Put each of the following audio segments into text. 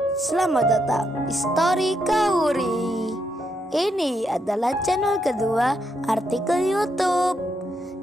Selamat datang di Story Kauri. Ini adalah channel kedua artikel YouTube.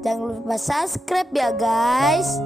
Jangan lupa subscribe ya guys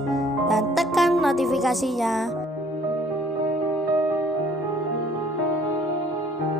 dan tekan notifikasinya.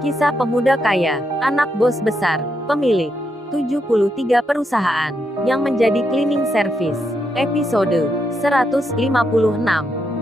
Kisah pemuda kaya, anak bos besar, pemilik 73 perusahaan yang menjadi cleaning service. Episode 156.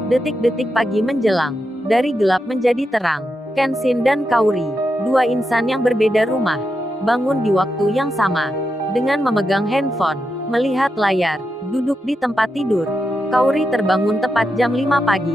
Detik-detik pagi menjelang dari gelap menjadi terang. Kenshin dan Kauri, dua insan yang berbeda rumah, bangun di waktu yang sama. Dengan memegang handphone, melihat layar, duduk di tempat tidur. Kauri terbangun tepat jam 5 pagi.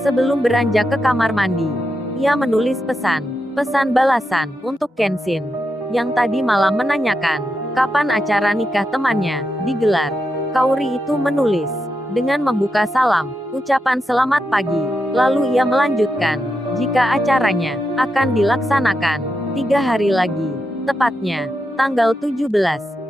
Sebelum beranjak ke kamar mandi, ia menulis pesan, pesan balasan untuk Kenshin, yang tadi malam menanyakan, kapan acara nikah temannya, digelar. Kauri itu menulis, dengan membuka salam, ucapan selamat pagi, Lalu ia melanjutkan, jika acaranya akan dilaksanakan tiga hari lagi, tepatnya tanggal 17,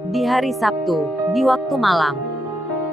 di hari Sabtu, di waktu malam.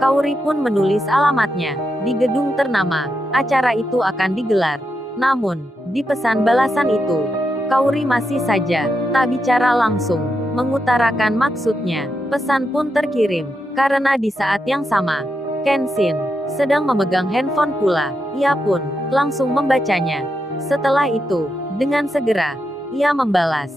Kauri pun menulis alamatnya, di gedung ternama, acara itu akan digelar. Namun, di pesan balasan itu, Kauri masih saja tak bicara langsung, mengutarakan maksudnya. Pesan pun terkirim, karena di saat yang sama, Kenshin sedang memegang handphone pula. Ia pun langsung membacanya. Setelah itu, dengan segera, ia membalas.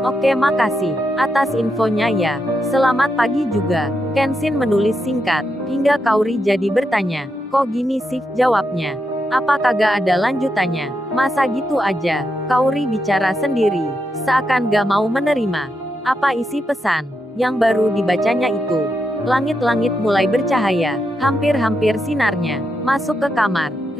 Oke makasih, atas infonya ya. Selamat pagi juga. Kenshin menulis singkat, hingga Kauri jadi bertanya. Kok gini sih jawabnya? Apa kagak ada lanjutannya? Masa gitu aja? Kauri bicara sendiri, seakan gak mau menerima. Apa isi pesan yang baru dibacanya itu? Langit-langit mulai bercahaya, hampir-hampir sinarnya, masuk ke kamar.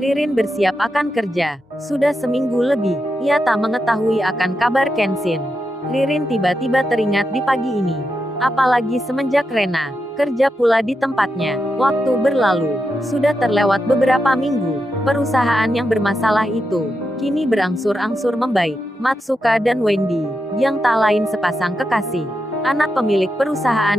Ririn bersiap akan kerja. Sudah seminggu lebih, ia tak mengetahui akan kabar Kenshin. Ririn tiba-tiba teringat di pagi ini. Apalagi semenjak Rena, kerja pula di tempatnya. Waktu berlalu, sudah terlewat beberapa minggu. Perusahaan yang bermasalah itu, kini berangsur-angsur membaik. Matsuka dan Wendy, yang tak lain sepasang kekasih. Anak pemilik perusahaan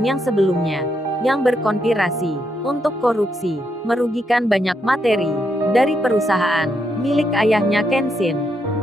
yang sebelumnya, yang berkonspirasi untuk korupsi, merugikan banyak materi, dari perusahaan milik ayahnya Kenshin.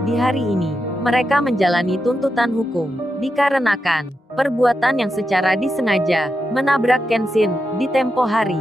Di hari ini, mereka menjalani tuntutan hukum dikarenakan perbuatan yang secara disengaja menabrak Kenshin di tempo hari.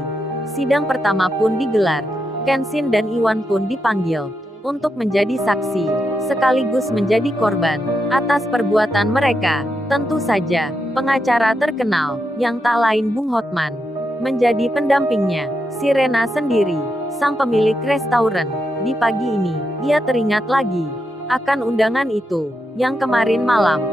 Sidang pertama pun digelar. Kenshin dan Iwan pun dipanggil untuk menjadi saksi, sekaligus menjadi korban atas perbuatan mereka. Tentu saja, pengacara terkenal yang tak lain Bung Hotman menjadi pendampingnya. Sirena sendiri sang pemilik restoran. Di pagi ini, ia teringat lagi akan undangan itu, yang kemarin malam,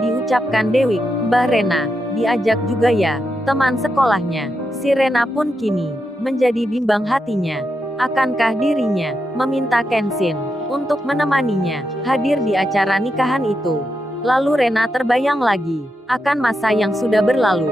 diucapkan Dewi, Mbah Rena, diajak juga ya, teman sekolahnya. Si Rena pun kini, menjadi bimbang hatinya. Akankah dirinya, meminta Kenshin, untuk menemaninya, hadir di acara nikahan itu? Lalu Rena terbayang lagi, akan masa yang sudah berlalu.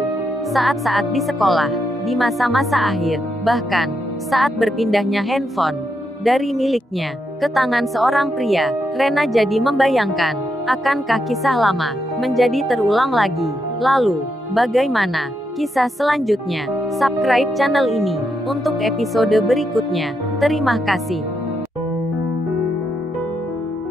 Saat-saat di sekolah, di masa-masa akhir, bahkan, saat berpindahnya handphone dari miliknya ke tangan seorang pria, Rena jadi membayangkan, akankah kisah lama menjadi terulang lagi? Lalu, bagaimana kisah selanjutnya? Subscribe channel ini untuk episode berikutnya. Terima kasih.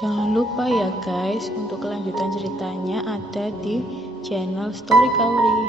Jangan lupa ya guys, untuk kelanjutan ceritanya ada di channel Story Kauri.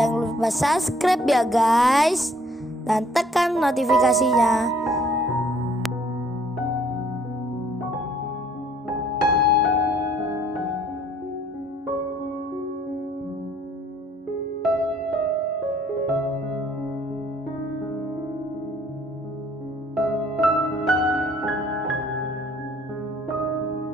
Jangan lupa subscribe ya guys dan tekan notifikasinya